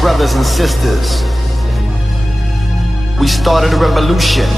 brothers and sisters. We started a revolution.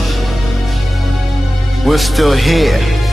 We're still here.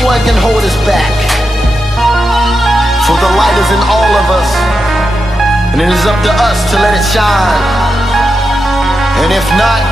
No one can hold us back. For the light is in all of us. And it is up to us to let it shine. And if not,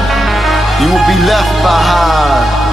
you will be left behind.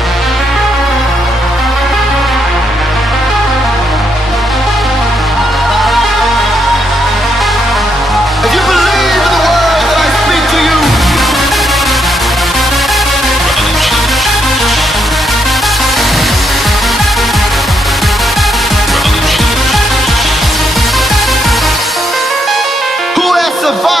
Who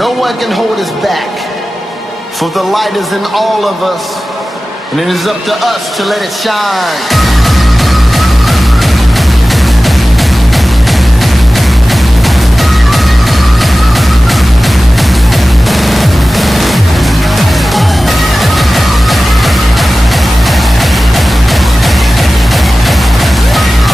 No one can hold us back. For the light is in all of us. And it is up to us to let it shine.